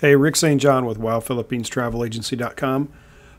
Hey, Rick St. John with WOWPhilippinesTravelAgency.com.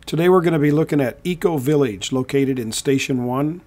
Today we're going to be looking at Eco Village located in Station 1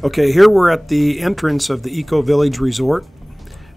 Okay, here we're at the entrance of the Eco Village Resort.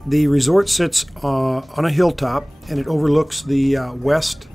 The resort sits uh, on a hilltop and it overlooks the uh, west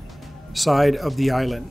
side of the island.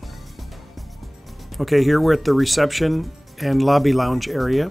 Okay, here we're at the reception and lobby lounge area.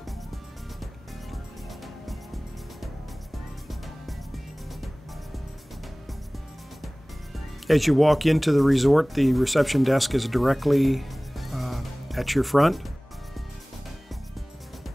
As you walk into the resort, the reception desk is directly uh, at your front.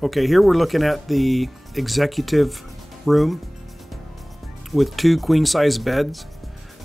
Okay, here we're looking at the executive room with two queen size beds,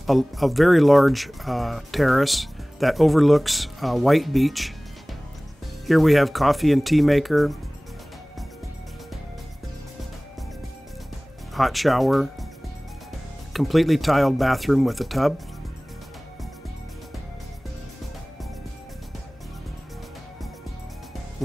a, a very large uh, terrace that overlooks uh, White Beach. Here we have coffee and tea maker, hot shower, completely tiled bathroom with a tub.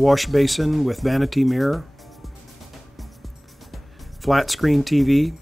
Wash basin with vanity mirror, flat screen TV,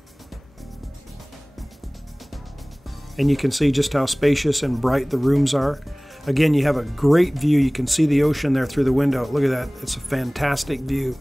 and you can see just how spacious and bright the rooms are. Again, you have a great view. You can see the ocean there through the window. Look at that. It's a fantastic view.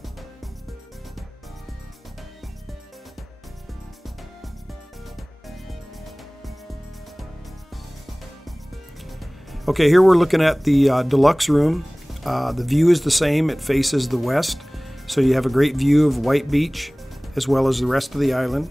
Okay, here we're looking at the uh, deluxe room uh, the view is the same, it faces the west, so you have a great view of White Beach as well as the rest of the island.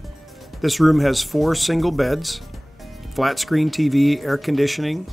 This room has four single beds, flat screen TV, air conditioning,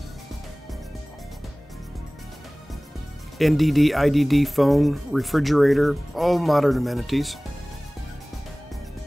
NDD, IDD phone, refrigerator, all modern amenities.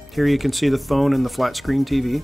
Here you can see the phone and the flat screen TV.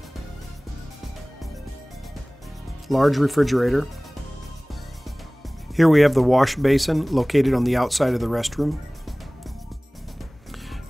Large refrigerator, here we have the wash basin located on the outside of the restroom.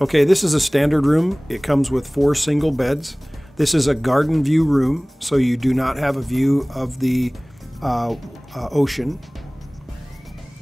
Okay, this is a standard room. It comes with four single beds. This is a garden view room, so you do not have a view of the uh, uh, ocean.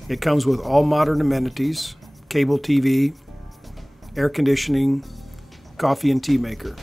It comes with all modern amenities, cable TV, air conditioning, coffee and tea maker.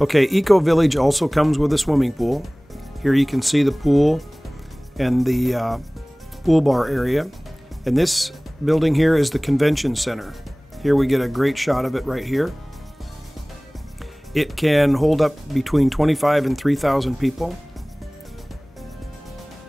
Okay, Eco Village also comes with a swimming pool. Here you can see the pool and the uh, pool bar area. And this building here is the convention center. Here we get a great shot of it right here. It can hold up between 25 and 3,000 people.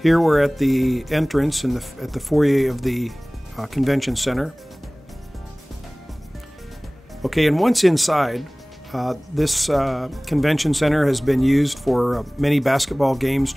Here we're at the entrance the, at the foyer of the uh, convention center. Okay, and once inside, uh, this uh, convention center has been used for uh, many basketball games,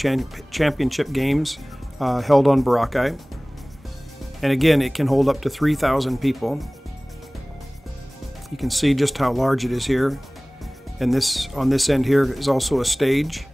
championship games uh, held on Boracay. And again, it can hold up to 3,000 people. You can see just how large it is here. And this on this end here is also a stage.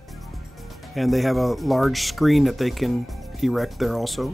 And they have a large screen that they can erect there also.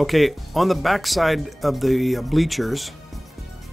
Okay, on the backside of the uh, bleachers,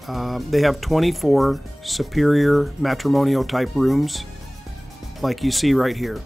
um, they have 24 superior matrimonial type rooms like you see right here.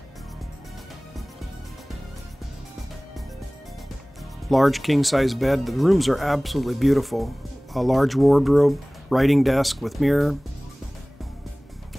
Large king size bed. The rooms are absolutely beautiful. A large wardrobe, writing desk with mirror.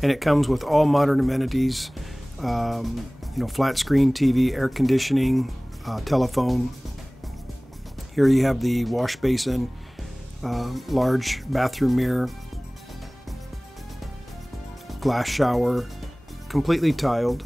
And it comes with all modern amenities, um, you know, flat screen TV, air conditioning, uh, telephone. Here you have the wash basin, uh, large bathroom mirror, glass shower, completely tiled.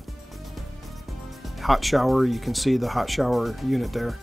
Hot shower, you can see the hot shower unit there.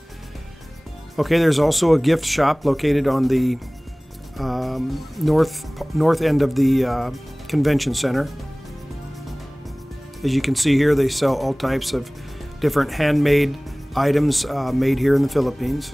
Okay, there's also a gift shop located on the um, north north end of the uh, convention center. As you can see here, they sell all types of different handmade items uh, made here in the Philippines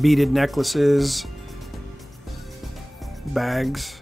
beaded necklaces, bags.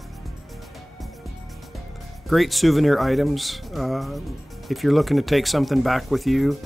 Great souvenir items. Uh, if you're looking to take something back with you,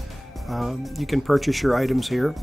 Um, you can purchase your items here.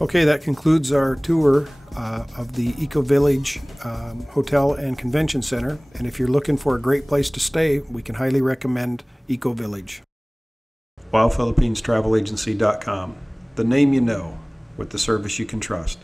Okay, that concludes our tour uh, of the Eco Village um, Hotel and Convention Center. And if you're looking for a great place to stay, we can highly recommend Eco Village. WOWPhilippinesTravelAgency.com, the name you know with the service you can trust.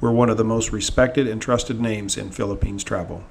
We're one of the most respected and trusted names in Philippines travel,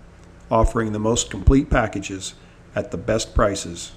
offering the most complete packages at the best prices,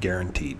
guaranteed.